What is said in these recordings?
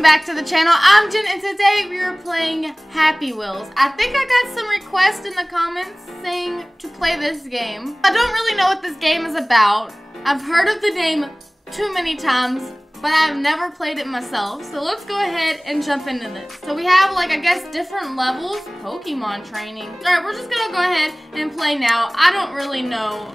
welcome back to the channel. I'm Jen and today we are playing Happy Wheels. I think I got some requests in the comments saying to play this game. I don't really know what this game is about. I've heard of the name too many times, but I've never played it myself. So let's go ahead and jump into this. So we have like, I guess, different levels. Pokemon training. All right, we're just gonna go ahead and play now. I don't really know.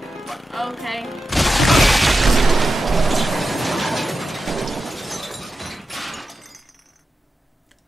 Okay.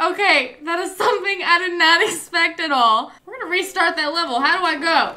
Okay, that is something I did not expect at all. We're gonna restart that level. How do I go?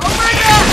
Oh my god!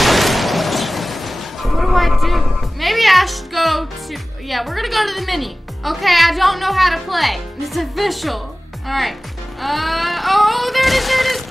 What do I do? Maybe I should go to, yeah, we're gonna go to the mini. Okay, I don't know how to play. It's official. All right. Uh, oh, there it is, there it is.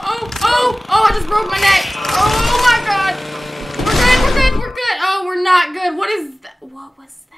Oh, oh, oh, I just broke my neck. Oh my god. Not good. What is that? What was that?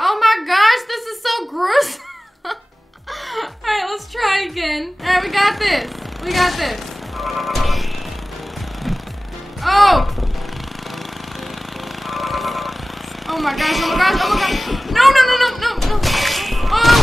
Oh my gosh, this is so gruesome. Alright, let's try again. Alright, we got this. We got this. Oh! Oh my gosh, oh my gosh, oh my gosh. No, no, no, no, no, no. Oh!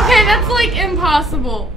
Okay, that's like impossible.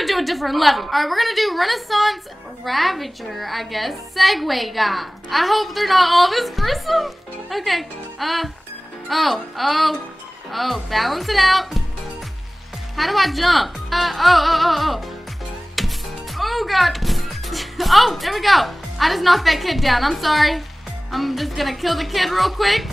Gonna do a different level. All right, we're gonna do Renaissance Ravager, I guess. Segway guy. I hope they're not all this gruesome. Okay, uh, oh, oh, oh, balance it out. How do I jump? Uh, oh, oh, oh, oh. Oh, God. oh, there we go. I just knocked that kid down. I'm sorry. I'm just gonna kill the kid real quick.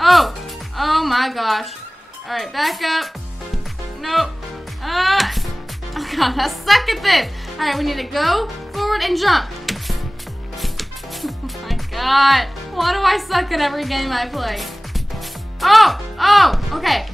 Oh, oh my gosh. All right, back up. Nope. Uh, I suck at this. All right, we need to go forward and jump. oh my god. Why do I suck at every game I play? Oh, oh, okay.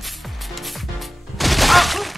Oh.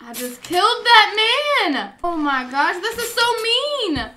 I just killed that man. Oh my gosh, this is so mean.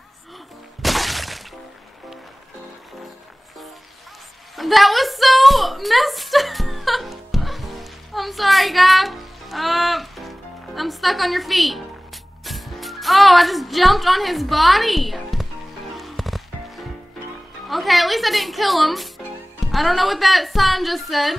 That was so Stuck on your feet. Oh, I just jumped on his body. Okay, at least I didn't kill him. I don't know what that sign just said.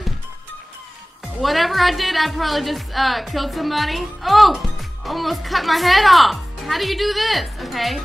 Whatever I did, I probably just uh, killed somebody. Oh, almost cut my head off. How do you do this? Okay.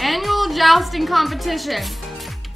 Annual jousting competition.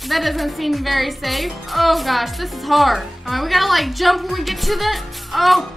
That doesn't seem very safe. Oh gosh, this is hard. Alright, we gotta like jump when we get to the... Oh.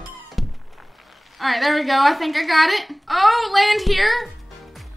Alright, there we go. I think I got it. Oh, land here.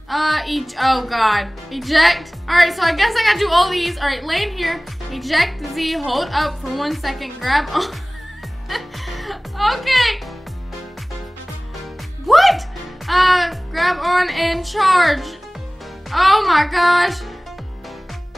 Uh, each. Oh god. Eject. Alright, so I guess I gotta do all these. Alright, land here. Eject Z, hold up for one second, grab on. okay. What? Uh, grab on and charge. Oh my gosh.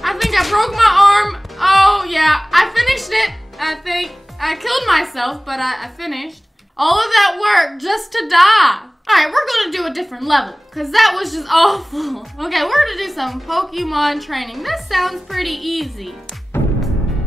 I think I broke my arm. Oh, yeah. I finished it. I think I killed myself, but I, I finished. All of that work just to die. All right, we're to do a different level because that was just awful. Okay, we're to do some Pokemon training. This sounds pretty easy.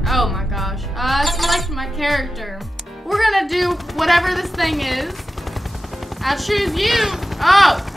Oh my gosh. Uh, select my character. We're to do whatever this thing is. I choose you. Oh,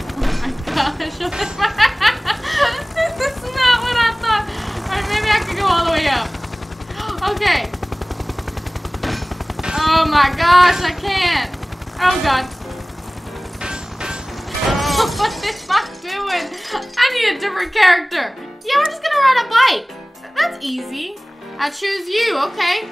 A different character. Yeah, we're just gonna ride a bike. That's easy. I choose you, okay.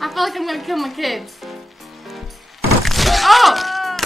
I feel like I'm gonna kill my kids. Oh!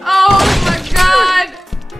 Oh my god!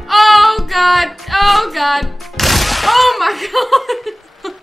Oh god! Oh god! Oh my god!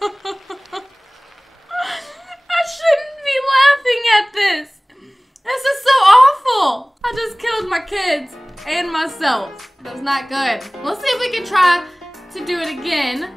I shouldn't be laughing at this! This is so awful! I just killed my kids and myself. That was not good. Let's see if we can try to do it again.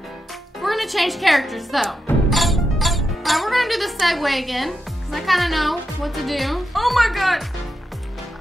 We're gonna change characters though. Alright, we're gonna do the Segway again. Because I kind of know what to do. Oh my god!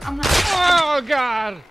I'm not- Oh god!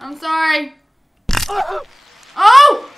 I'm sorry. Oh!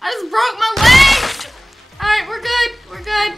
I just broke my legs! Alright, we're good. We're good.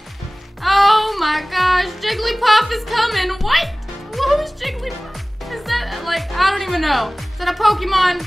Oh my gosh. Jigglypuff is coming. What? Who's Jigglypuff? Is that like, I don't even know. Is that a Pokemon?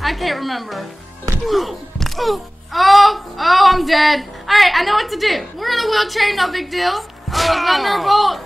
I can't remember. Oh, oh, I'm dead. All right, I know what to do. We're in a wheelchair, no big deal. Oh, Thunderbolt.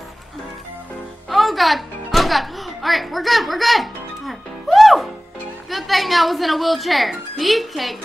Oh. oh, God. Oh, God. All right, we're good. We're good. All right. Woo! Good thing I was in a wheelchair. Beefcake.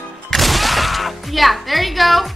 Yeah, there you go.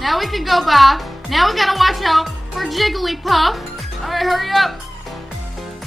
Now we can go by. Now we gotta watch out for Jigglypuff. All right, hurry up.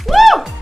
Woo!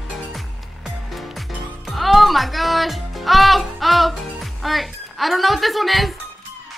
Oh my gosh. Oh, oh. All right. I don't know what this one is.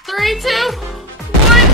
Three, two, one.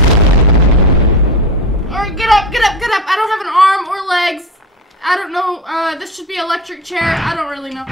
All right, get up, get up, get up. I don't have an arm or legs. I don't know. Uh, this should be electric chair. I don't really know.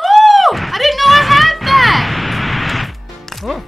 Oh, I didn't know I had that. Huh?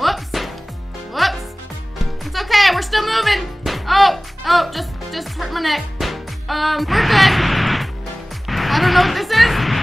Whoops. Whoops. It's okay. We're still moving. Oh, oh, just, just hurt my neck. Um, we're good. I don't know what this is.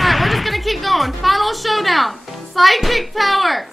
All right, we're just gonna keep going. Final showdown. Sidekick power.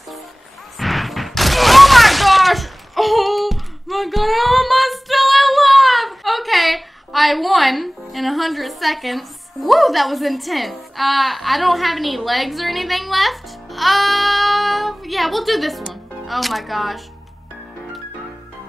Oh my gosh. Oh my god. How am I still alive? Okay, I won in a hundred seconds. Woo, that was intense. Uh, I don't have any legs or anything left. Uh, yeah, we'll do this one. Oh my gosh.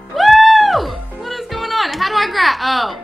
Woo! What is going on? How do I grab? Oh,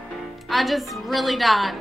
I just really died.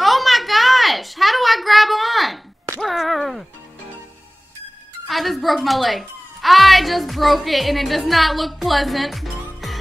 Oh my gosh! How do I grab on? I just broke my leg. I just broke it and it does not look pleasant.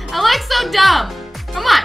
I like so dumb. Come on.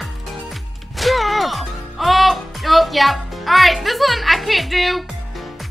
Oh, oh, oh, yeah. All right, this one I can't do.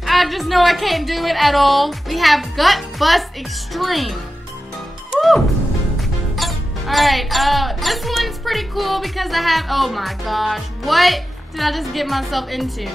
I just know I can't do it at all. We have Gut Bust Extreme. Whew. All right, uh, this one's pretty cool because I have, oh my gosh, what did I just get myself into?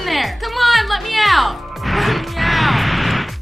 I'm not fitting in there. Come on, let me out. Let me out.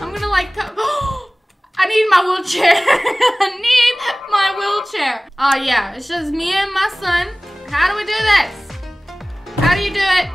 I'm gonna like, I need my wheelchair. I need my wheelchair. Oh yeah, it's just me and my son. How do we do this? How do you do it?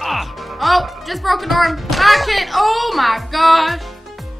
Ah. Oh, just broke an arm. I can't. Oh my gosh.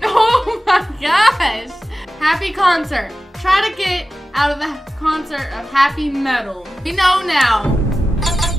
Oh my gosh. Happy concert. Try to get out of the concert of happy metal. We know now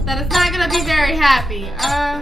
that it's not gonna be very happy. Uh,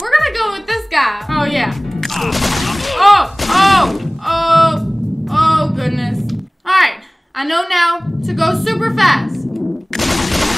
we're gonna go with this guy. Oh yeah. Oh, oh, oh, oh goodness. All right, I know now to go super fast.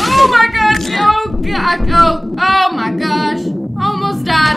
Oh my gosh, oh god, oh, oh my gosh. Almost died.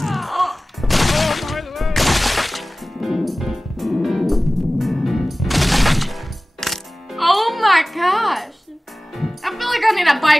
Oh. Oh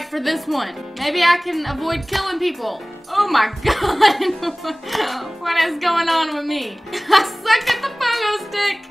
for this one. Maybe I can avoid killing people. Oh my god. what is going on with me? I suck at the pogo stick.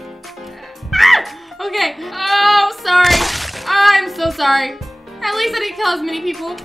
Ah! Okay. Oh, sorry. I'm so sorry. At least I didn't kill as many people.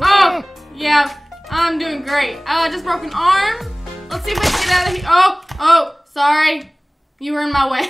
Oh, yeah. I'm doing great. Uh, I just broke an arm. Let's see if I can get out of here. Oh, oh, sorry. You were in my way.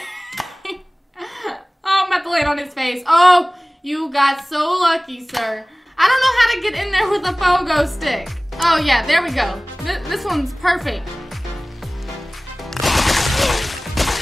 oh, I'm about to land on his face. Oh, you got so lucky, sir. I don't know how to get in there with a pogo stick. Oh, yeah, there we go. Th this one's perfect.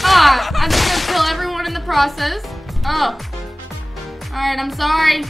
Ah, I'm just gonna kill everyone in the process. Oh. Alright, I'm sorry.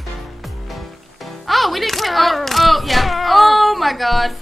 Oh, we didn't kill. Oh, oh, yeah. Oh my god.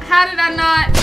How did I not?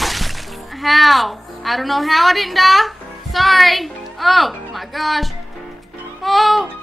How? I don't know how I didn't die. Sorry. Oh my gosh. Oh.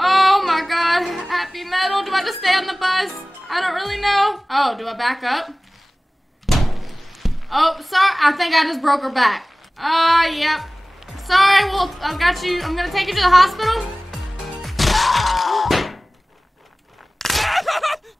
Oh my god. Happy metal. Do I just stay on the bus? I don't really know. Oh, do I back up? Oh, sorry. I think I just broke her back. Ah, uh, yep. Sorry. Well, I've got you. I'm gonna take you to the hospital.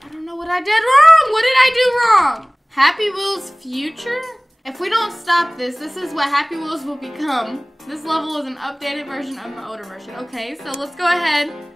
I don't know what I did wrong. What did I do wrong? Happy Wheels future? If we don't stop this, this is what Happy Wheels will become. This level is an updated version of my older version. Okay, so let's go ahead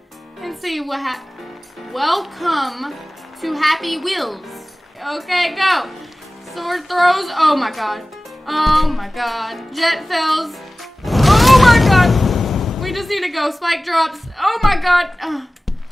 and see what hap- Welcome to Happy Wheels. Okay, go. Sword throws. Oh my god. Oh my god. Jet fails. Oh my god. We just need to go. Spike drops. Oh my god. Ugh.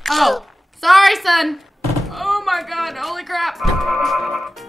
Oh. Sorry, son. Oh my god. Holy crap.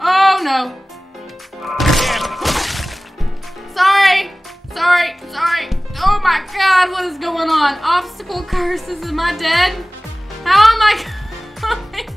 Oh no. Sorry. Sorry. Sorry. Oh my god. What is going on? Obstacle curses. Am I dead? How am I?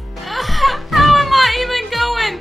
How am I even going?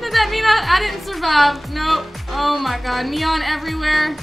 Did that mean I didn't survive. Nope. Oh my god. Neon everywhere.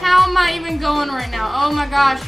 How am I even going right now? Oh my gosh.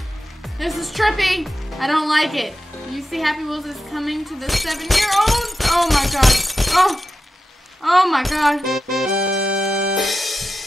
This is trippy. I don't like it. You see Happy Wheels is coming to the seven-year-olds? Oh my gosh. Oh. Oh my god.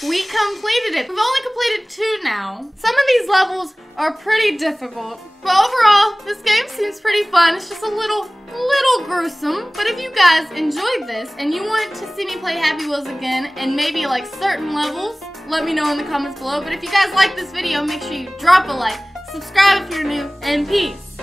We completed it. We've only completed two now. Some of these levels are pretty difficult. But overall, this game seems pretty fun. It's just a little, little gruesome. But if you guys enjoyed this and you want to see me play Happy Wheels again and maybe like certain levels, let me know in the comments below. But if you guys like this video, make sure you drop a like, subscribe if you're new, and peace.